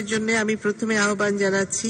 প্রদানের জন্য আমি প্রথমে আহ্বান জানাচ্ছি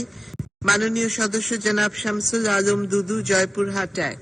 মাননীয় সদস্য জনাব শামসুল আলম দুদু জয়পুরহাট এক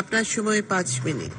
আপনার সময় পাঁচ মিনিট।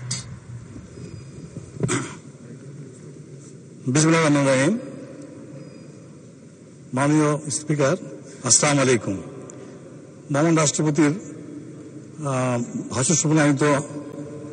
মাননীয় স্পিকার, আসসালাম আলাইকুম। রাষ্ট্রপতির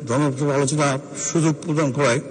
ধর্মপ্রচার আলোচনার সুযোগ প্রদান করায়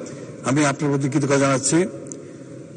আমি আপনার প্রতি কৃতজ্ঞতা জানাচ্ছি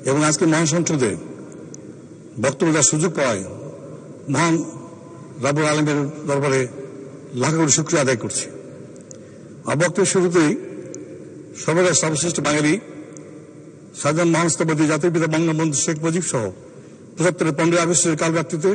এবং আজকে মহান সংসদে বক্তব্য দেওয়ার সুযোগ পাওয়ায় মহান রাবুল আলমের দরবারে লাখ করে শুক্রিয়া আদায় করছি। আর বক্তব্যের শুরুতেই সর্বদা সর্বশ্রেষ্ঠ বাঙালি সাধারণ মহানস্তপতি জাতির পিতা বঙ্গবন্ধু শেখ মুজিব সহ পঁচাত্তরের পনেরোই আগস্টের কাল রাত্রিতে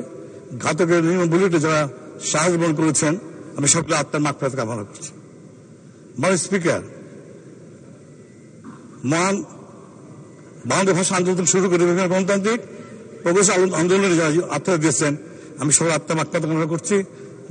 ঘাতকের নির্মম বুলেটে যারা সাহায্য বহন করেছেন, আমি সকলে আত্মার মাকফাত কামনা করছি। মানে স্পিকার, মহান বাংলা ভাষা আন্দোলন শুরু করে বিভিন্ন গণতান্ত্রিক প্রবেশ আন্দোলনে যারা আত্মা দিয়েছেন, আমি সবার আত্মার মাকফাত কামনা করছি।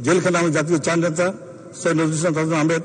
জেলখানা আমি জাতীয় চার নেতা, সৈয়দ নজরুল ইসলাম তাজুল আহমেদ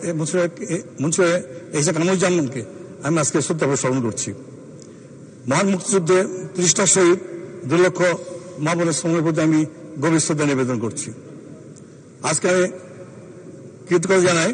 মুন্সির এসে কামরুজ্জামানকে আমি আজকে শ্রদ্ধাভাবে স্মরণ করছি। মহান মুক্তিযুদ্ধে ত্রিশটা শহীদ দু লক্ষ মা বোনের সময়ের প্রতি আমি গভীর শ্রদ্ধা নিবেদন করছি। আজকে আমি কৃতজ্ঞতা জানাই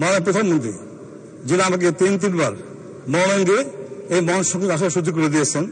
মহান প্রধানমন্ত্রী, যিনি আমাকে তিন তিনবার দিয়ে এই মহান সংসদ আসার সুযোগ করে দিয়েছেন।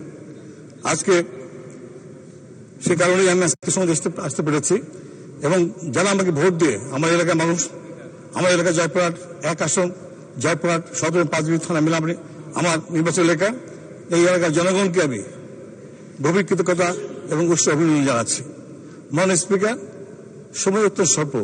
আজকে সে কারণেই আমি আজকে সমাজে আসতে আসতে পেরেছি। এবং যারা আমাকে ভোট দিয়ে আমার এলাকার মানুষ, আমার এলাকা জয়পুরহাট এক আসন, জয়পুরহাট সদর পাঁচবি থানা মিলামনি আমার নির্বাচন এলাকা, এই এলাকার জনগণকে আমি গভীর কৃতজ্ঞতা এবং উচ্চ অভিনন্দন জানাচ্ছি। মহান স্পিকার, সময় অত্যন্ত স্বল্প।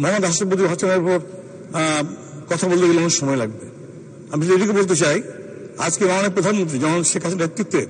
মোহাম্মদ রাষ্ট্রপতি হচ্ছেনের উপর কথা বলতে গেলে আমার সময় লাগবে। আমি এটুকু বলতে চাই, আজকে মাননীয় প্রধানমন্ত্রী যেমন শেখ হাসিনার নেতৃত্বে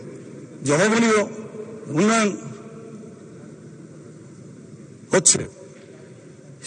যে অভাবনীয় উন্নয়ন হচ্ছে।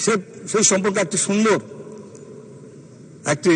সে, সেই সম্পর্কে একটি সুন্দর একটি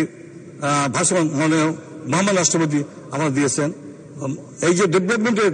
ভাষণ মাননীয় মহামান রাষ্ট্রপতি আমার দিয়েছেন। এই যে ডেভেলপমেন্টের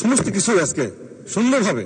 সমস্ত কিছু আজকে সুন্দরভাবে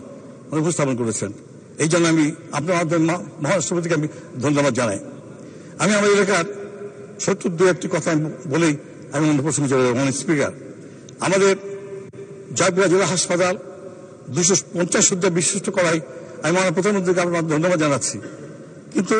উপস্থাপন করেছেন। এই জন্য আমি আপনার মহারাষ্ট্রপতিকে আমি ধন্যবাদ জানাই। আমি আমার এলাকার ছোট্ট দু একটি কথা বলেই আমি অন্য প্রসঙ্গে চলে যাব স্পিকার। আমাদের জয়পুরা জেলা হাসপাতাল দুশো পঞ্চাশ শয্যা বিশিষ্ট করাই আমি আমার প্রধানমন্ত্রীকে আপনার ধন্যবাদ জানাচ্ছি। কিন্তু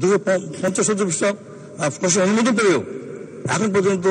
দুশো পঞ্চাশ বিশিষ্ট আহ, প্রশ্ন অনুমোদন পেলেও এখন পর্যন্ত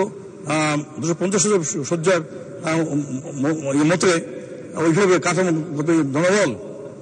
দুশো পঞ্চাশ শয্যার মতে ওইভাবে কাঠামো জনবল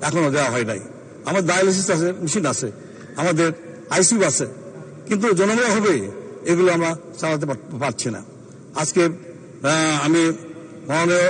এখনও দেওয়া হয় নাই। আমার ডায়ালিসিস আছে মেশিন আছে আমাদের আইসিউ আছে কিন্তু জনবল হবে এগুলো আমরা চালাতে পারছি না। আজকে আমি মাননীয়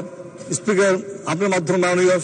স্পিকার আপনার মাধ্যমে মাননীয়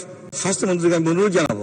স্বাস্থ্যমন্ত্রীকে আমি অনুরোধ জানাব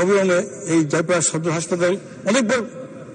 অবিলম্বে এই জয়পুর সদর হাসপাতাল অনেকবার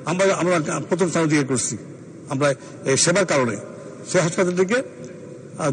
আমরা আমরা প্রথম স্থান দিয়ে করছি। আমরা এই সেবার কারণে সেই হাসপাতালটিকে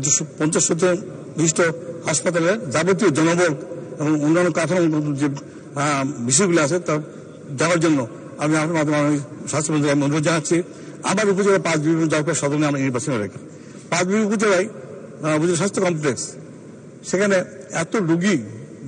দুশো পঞ্চাশ শতাংশ বিশিষ্ট হাসপাতালের যাবতীয় জনবল এবং অন্যান্য কাঠামো যে বিষয়গুলো আছে তা দেওয়ার জন্য আমি আপনার মাধ্যমে আমি স্বাস্থ্যমন্ত্রী আমি অনুরোধ জানাচ্ছি আমার উপজেলা পাঁচ বিভিন্ন জয়পুর সদনে আমরা নির্বাচন রেখে। পাঁচ বিভিন্ন উপজেলায় উপজেলা স্বাস্থ্য কমপ্লেক্স, সেখানে এত রুগী,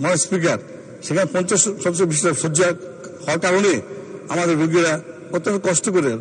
মহান স্পিকার সেখানে পঞ্চাশ সদস্য বিশিষ্ট শয্যা হওয়ার কারণে আমাদের রুগীরা অত্যন্ত কষ্ট করে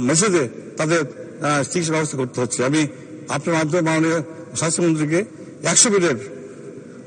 মেসেজে তাদের চিকিৎসা ব্যবস্থা করতে হচ্ছে। আমি আপনার মাধ্যমে মাননীয় স্বাস্থ্যমন্ত্রীকে একশো বেডের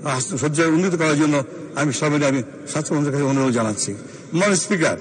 আহ, শয্যা উন্নীত করার জন্য আমি সবাই আমি স্বাস্থ্যমন্ত্রীর কাছে অনুরোধ জানাচ্ছি। মহান স্পিকার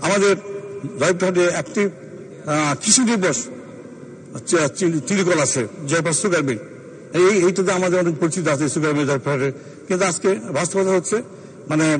আমাদের জয়পুরহাটে একটি কৃষি দিবস চি- চি- আছে জয়পুর সুগার মিল। এই এইটাতে আমাদের অনেক পরিচিত আছে সুগার মিল কিন্তু আজকে বাস্তবতা হচ্ছে মানে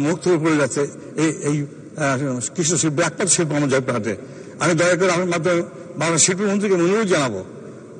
মুখ হয়ে পড়ে যাচ্ছে এই এই আহ, কৃষি শিল্প একমাত্র শিল্প আমার জয়পুরহাটে। আমি দয়া করে আমার মাধ্যমে বাংলা শিল্পমন্ত্রীকে অনুরোধ জানাব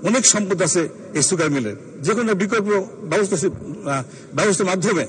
অনেক সম্পদ আছে এই সুগার মিলের যে কোনো বিকল্প ব্যবস্থা ব্যবস্থার মাধ্যমে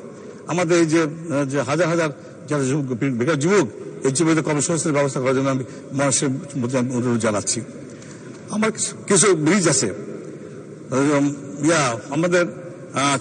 আমাদের এই যে হাজার হাজার যারা যুবক বেকার যুবক এই যুবকদের কর্মসংস্থানের ব্যবস্থা করার জন্য আমি মানুষের আমি অনুরোধ জানাচ্ছি। আমার কিছু- ব্রিজ আছে। ইয়া আমাদের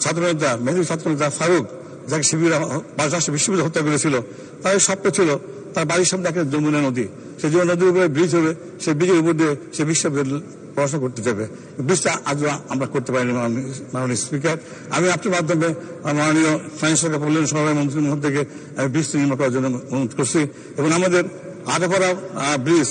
ছাত্রনেতা, মেধাবী ছাত্রনেতা ফারুক, যাকে শিবির রাষ্ট্র বিশ্ববিদ্যালয় হত্যা করেছিল, তার স্বপ্ন ছিল, তার বাড়ির সামনে একটা যমুনা নদী। সেই যমুনা নদীর উপরে ব্রিজ হবে, সেই ব্রিজের উপর দিয়ে সে বিশ্ববিদ্যালয় পড়াশোনা করতে যাবে। ব্রিজটা আজও আমরা করতে পারিনি, মাননীয়- স্পিকার আমি আপনার মাধ্যমে মাননীয় ফাইন্যান্স সরকার কল্যাণ সভায় মন্ত্রীর মধ্যে থেকে আমি ব্রিজ নির্মাণ করার জন্য অনুরোধ করছি। এবং আমাদের আটাপাড়া ব্রিজ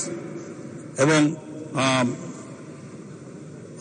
এবং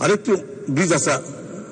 আরেকটু ব্রিজ আছে,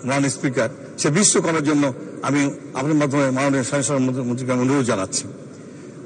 মাননীয় স্পিকার সে বিশ্ব করার জন্য আমি আপনার মাধ্যমে মাননীয় স্বাস্থ্য মন্ত্রীকে আমি অনুরোধ জানাচ্ছি।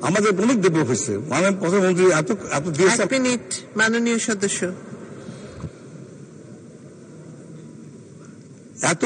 আমাদের অনেক দেব হয়েছে। মাননীয় প্রধানমন্ত্রী এত এত মিনিট মাননীয় সদস্য। এত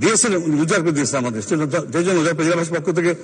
দিয়েছেন উজাড় করে দিয়েছে আমাদের। সেজন্য সেই জন্য জেলাবাসীর পক্ষ থেকে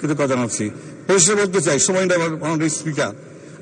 কৃতজ্ঞতা জানাচ্ছি। পরিষেবা বলতে চাই সময় দেওয়ার মাননীয় স্পিকার।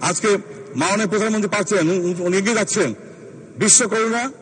আজকে মাননীয় প্রধানমন্ত্রী পাচ্ছেন উনি- এগিয়ে যাচ্ছেন। বিশ্ব করোনা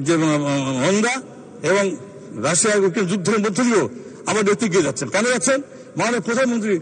যে মন্দা এবং রাশিয়া ইউক্রেন যুদ্ধের মধ্যে দিয়েও আমাদের নেতৃত্ব এগিয়ে যাচ্ছেন। কেন যাচ্ছেন? মাননীয় প্রধানমন্ত্রী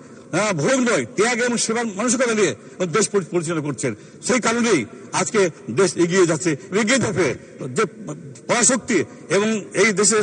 ভোগ নয় ত্যাগ এবং সেবার মানসিকতা নিয়ে দেশ পরিচালনা করছেন। সেই কারণেই আজকে দেশ এগিয়ে যাচ্ছে, এগিয়ে যাবে। যে পরাশক্তি এবং এই দেশের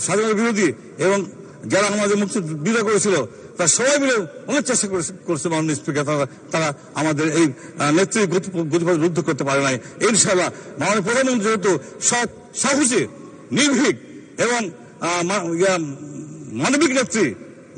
স্বাধীনতা বিরোধী এবং যারা আমাদের মুক্তি বিরোধ করেছিল, তারা সবাই মিলে অনেক চেষ্টা করেছে- মাননীয় স্পিকার। তারা তারা আমাদের এই নেত্রী গতিপথ রুদ্ধ করতে পারে নাই। ইনশাল্লাহ মাননীয় প্রধানমন্ত্রী যেহেতু সৎ, সাহসী নির্ভীক এবং মানবিক নেত্রী।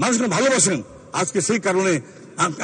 মানুষকে ভালোবাসেন। আজকে সেই কারণে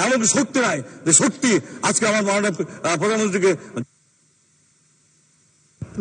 এমন শক্তি নাই যে সত্যি আজকে আমার মাননীয় প্রধানমন্ত্রীকে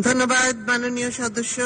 ধন্যবাদ, মাননীয় সদস্য।